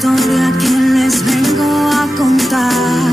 historia que les vengo a contar.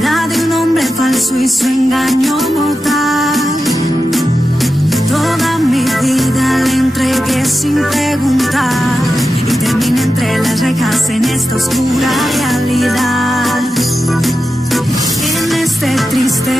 La de un hombre falso y su engaño mortal. Toda mi vida le entregué sin preguntar. Y terminé entre las rejas en esta oscura realidad. En este triste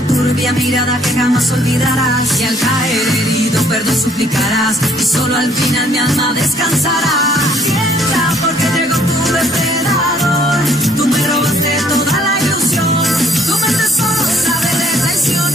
la turbia mirada que jamás olvidarás. Y al caer herido perdón suplicarás. Y solo al final mi alma descansará. Sienta porque llegó tu depredador. Tú me robaste toda la ilusión. Tu mente solo sabe de traición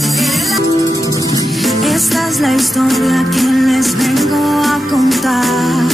la Esta es la historia que les vengo a contar.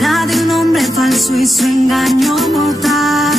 La de un hombre falso y su engaño mortal.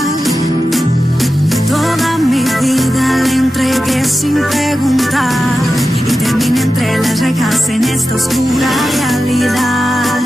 En esta oscura realidad.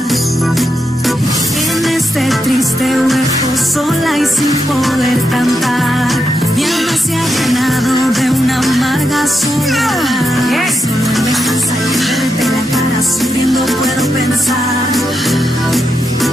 En este triste hueco, sola y sin poder cantar. Mi alma se ha llenado de una amarga soledad. Solo en venganza y verte la cara sufriendo puedo pensar.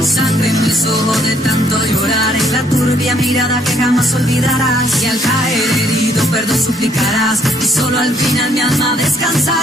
Sangre en mis ojos de tanto llorar En la turbia mirada que jamás olvidarás Y al caer herido perdón suplicarás Y solo al final mi alma descansará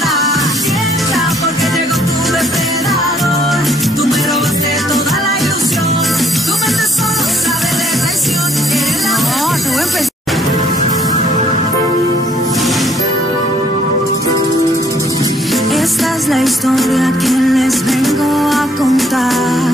la historia que les vengo a contar.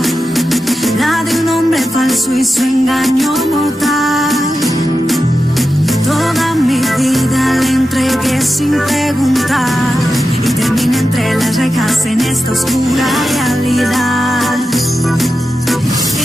La de un hombre falso y su engaño mortal. Toda mi vida le entregué sin preguntar. Y terminé entre las rejas en esta oscura realidad.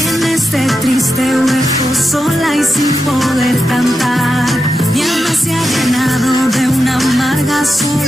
En este triste hueco, sola y sin poder cantar. Mi alma se ha llenado de una amarga soledad.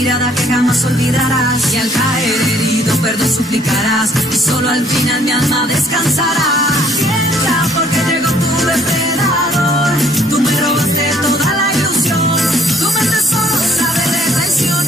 Mirada que jamás olvidarás. Y al caer herido perdón suplicarás. Y solo al final mi alma descansará. Sienta porque llegó tu depredador. Tú me robaste toda la ilusión. Tu mente solo sabe de traición.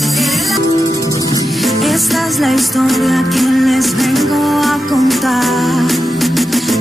La Esta es la historia que les vengo a contar.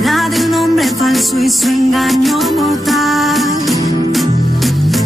La de un hombre falso y su engaño mortal.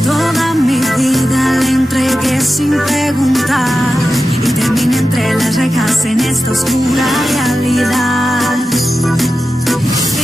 Toda mi vida entregué sin preguntar. Y terminé entre las rejas en esta oscura realidad.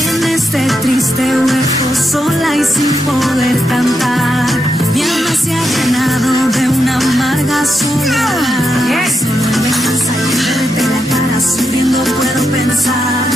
En este triste hueco, sola y sin poder cantar. Mi alma se ha llenado de una amarga soledad. Solo en venganza y verte la cara sufriendo puedo pensar.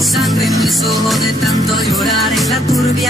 Sangre en mis ojos de tanto llorar En la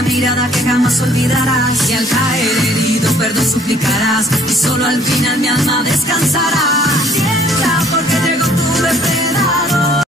mirada que jamás olvidarás. Y al caer herido perdón suplicarás. Y solo al final mi alma descansará